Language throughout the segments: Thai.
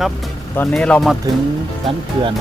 ครับ ตอนนี้เรามาถึงสันเขื่อน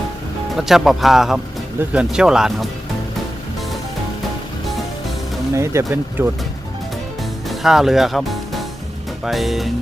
รัชประภาครับ หรือเขื่อนเชี่ยวหลานครับ ตรงนี้จะเป็นจุดท่าเรือครับ ไป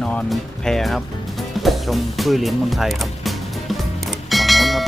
นอนแพครับ ชมคุยลินเมืองไทยครับฝั่งโน้นครับ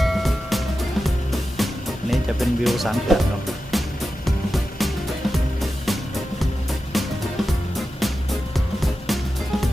นี้จะเป็นวิวสันเขื่อนครับ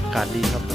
อากาศดีครับ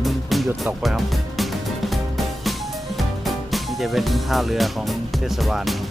นๆฝนเพิ่งหยุดตกไปครับนี่จะเป็นท่าเรือของเทศบาลครับ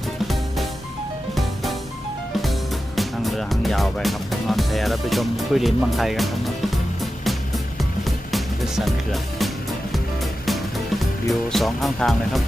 นั่งเรือหางยาวไปครับนอนแพแล้วไปชมคุยลินบางไทยกันครับเป็นสันเขื่อนวิวสองข้างทางเลยครับ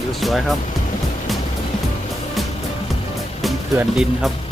วิวสวยครับเป็นเขื่อนดินครับ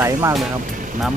สมากเลยครับ น้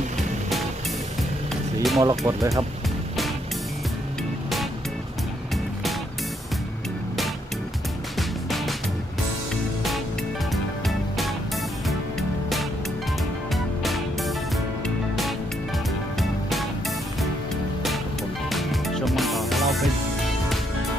ำสีมรกตเลยครับ ชมกันต่อเราไป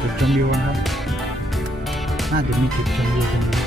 จุดชมวิวกันครับ น่าจะมีจุดชมวิวตรงนี้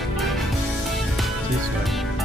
ที่สวย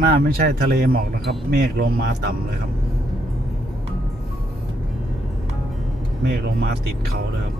หน้าไม่ใช่ทะเลหมอกนะครับ เมฆลงมาต่ำเลยครับ เมฆลงมาติดเขาเลยครับ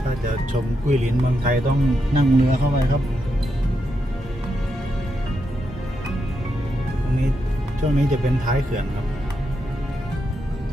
ถ้าจะชมกุ้ยหลินเมืองไทยต้องนั่งเรือเข้าไปครับ นี้ช่วงนี้จะเป็นท้ายเขื่อนครับ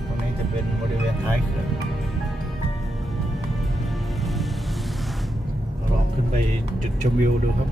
ตรงนี้จะเป็นบริเวณท้ายเขื่อนเราลองขึ้นไปจุดชมวิวดูครับ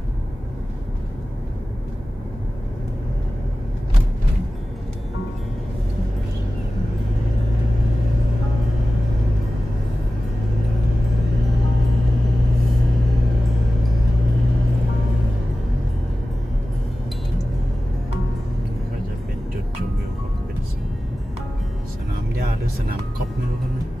สนามกอล์ฟไม่รู้ครับ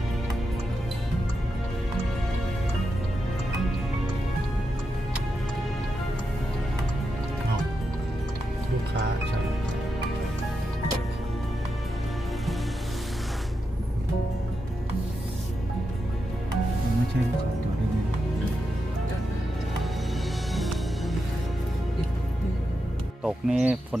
ตกนี่ฝน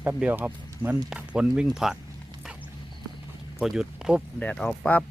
แป๊บเดียวครับ เหมือนฝนวิ่งผ่าน พอหยุดปุ๊บ แดดออกปั๊บ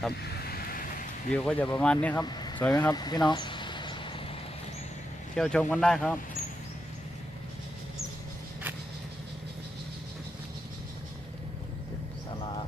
ครับวิวก็จะประมาณนี้ครับ สวยไหมครับ พี่น้อง theo chồng con đây không sao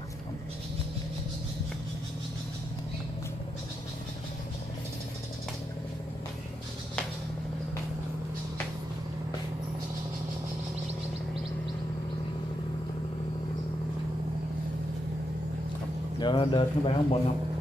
Đợt thứ bảy không buồn không?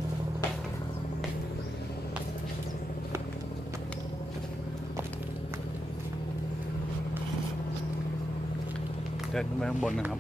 เดินขึ้นไปข้างบนนะครับ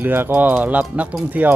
เรือก็รับนักท่องเที่ยว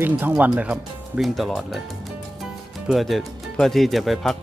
วิ่งทั้งวันเลยครับ วิ่งตลอดเลย เพื่อจะเพื่อที่จะไปพัก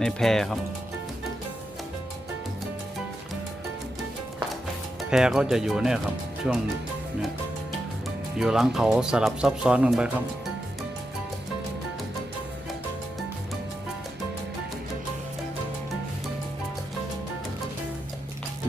ในแพครับ แพก็จะอยู่เนี่ยครับ ช่วงเนี่ยอยู่หลังเขาสลับซับซ้อนกันไปครับ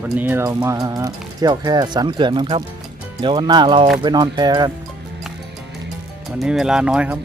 วันนี้เรามาเที่ยวแค่สันเขื่อนกันครับ เดี๋ยววันหน้าเราไปนอนแพกัน วันนี้เวลาน้อยครับ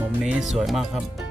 มุมนี้สวยมากครับ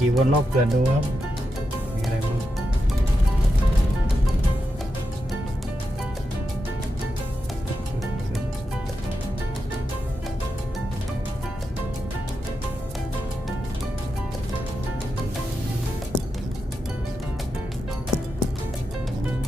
ขี่วนรอบเขื่อนดูครับ มีอะไรบ้าง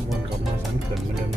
วนกลับมาสันเขื่อนเหมือนเดิม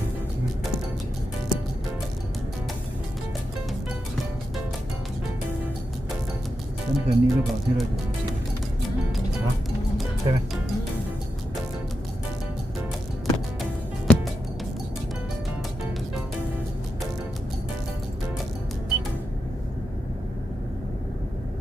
สันเขื่อนนี้หรือเปล่าที่เราอยู่จริง ช่ไหม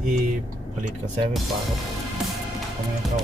ที่ผลิตกระแสไฟฟ้าครับเขาไม่ให้เข้า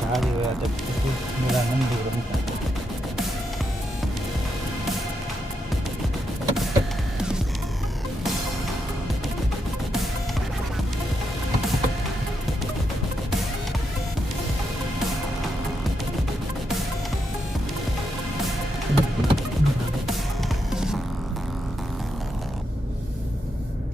ช้าๆดีเลยแต่เวลานั้นดูแล้วมัน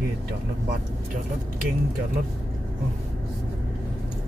นี่ที่จอดรถบัสจอดรถเก๋งจอดรถ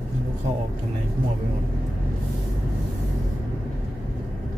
ไม่รู้เข้าออกทางไหนมั่วไปหมด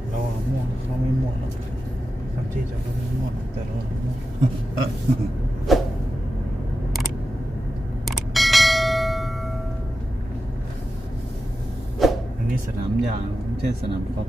เราอะมั่วเขาไม่มั่วหรอกบางที่จอดรถไม่มั่วแต่เราอะมั่วอันนี้สนามยางไม่ใช่สนามกอล์ฟ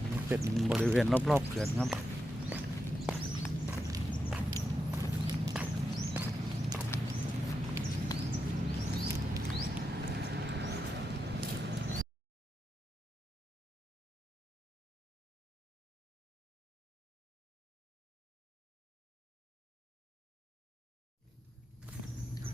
อันนี้ เป็นบริเวณรอบๆเขื่อนครับ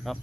ครับ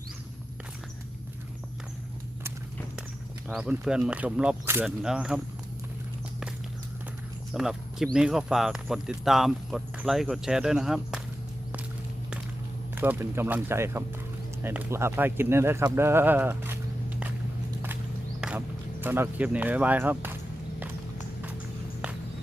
พาเพื่อนๆมาชมรอบเขื่อนนะครับ สำหรับคลิปนี้ก็ฝากกดติดตาม กดไลค์ กดแชร์ด้วยนะครับ เพื่อเป็นกำลังใจครับ ให้ลูกหลาพากินได้เลยครับ เด้อครับสำหรับคลิปนี้บ๊ายบายครับ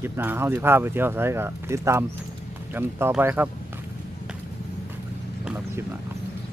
คลิปหน้าเฮาที่พาไปเที่ยวไสก็ติดตามกันต่อไปครับสำหรับคลิปหน้า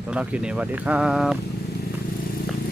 สำหรับคลิปนี้สวัสดีครับ